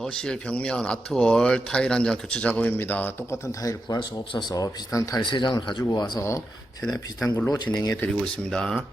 거실 벽면 아트월 타일 한 장 교체 작업입니다. 똑같은 타일 구할 수가 없어서 비슷한 타일 3장을 가지고 와서 최대한 비슷한 걸로 진행해 드리고 있습니다.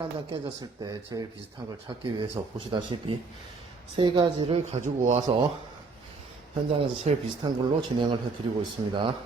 한 장 깨졌을 때 제일 비슷한 걸 찾기 위해서 보시다시피 세 가지를 가지고 와서 현장에서 제일 비슷한 걸로 진행을 해 드리고 있습니다.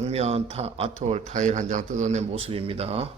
벽면 타, 아트월 타일 한 장 뜯어낸 모습입니다.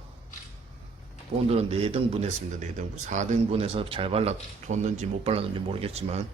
본드는 4등분 했습니다. 4등분. 4등분해서 잘 발라뒀는지 못 발랐는지 모르겠지만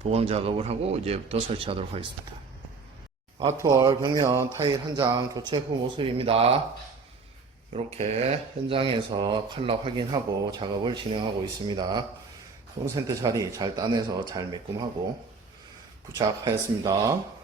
보강 작업을 하고 이제부터 설치하도록 하겠습니다. 아트월 벽면 타일 한 장 교체 후 모습입니다. 이렇게 현장에서 컬러 확인하고 작업을 진행하고 있습니다. 콘센트 자리 잘 따내서 잘 매꿈하고 부착하였습니다.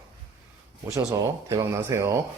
오셔서 대박 나세요.